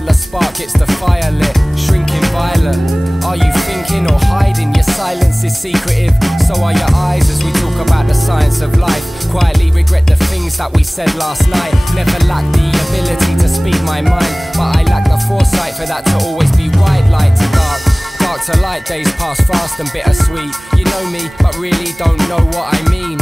till a spark gets the fire lit, shrinking violet. Are you thinking or hiding? Your silence is secretive. So are your eyes as we talk about the science of life. Quietly regret the things that we said last night. Never lacked the ability to speak my mind, but I lack the foresight for that to always be right. Light to dark. Dark to light, days pass fast and bittersweet. You know me, but really don't know what I mean.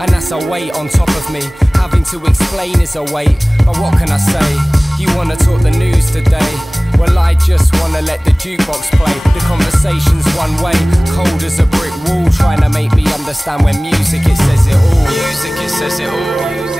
And that's a weight on top of me. Having to explain is a weight, but what can I say? You wanna talk the news today? Well, I just wanna let the jukebox play. The conversation's one way, cold as a brick wall, trying to make me understand when music it says it all. Music it says it all.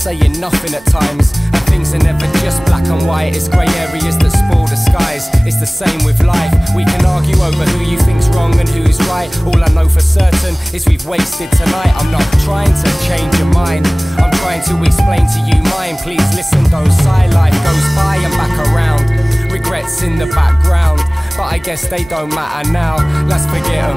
Saying nothing at times. And things are never just black and white, it's grey areas that spoil skies. It's the same with life. We can argue over who you think's wrong and who's right. All I know for certain is we've wasted tonight. I'm not trying to change your mind, I'm trying to explain to you mine. Please listen, don't sigh. Life goes by and back around. Regrets in the background, but I guess they don't matter now. Let's forget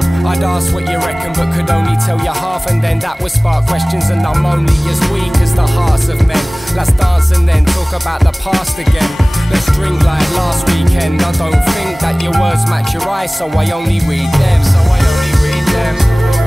them. I'd ask what you reckon, but could only tell you half, and then that would spark questions. And I'm only as weak as the hearts of men. Let's dance and then talk about the past again. Let's drink like last weekend. I don't think that your words match your eyes, so I only read them. So I only read them.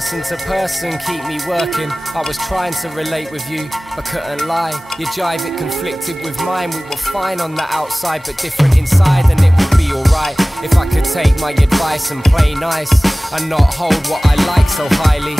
Person to person keep me working. I was trying to relate with you, but couldn't lie. Your jive, it conflicted with mine. We were fine on the outside, but different inside, and it would be alright if I could take my advice and play nice and not hold what I like so highly.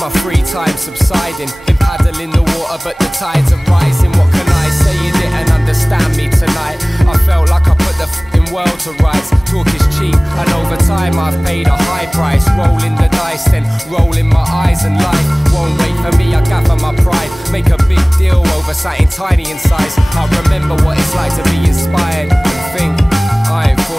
My free time subsiding, been paddling the water, but the tides are rising. What can I say? You didn't understand me tonight. I felt like I put the fing world to rights. Talk is cheap, and over time I've paid a high price. Rolling the dice, then rolling my eyes, and life won't wait for me. I gather my pride, make a big deal over something tiny in size. I remember what it's like to be inspired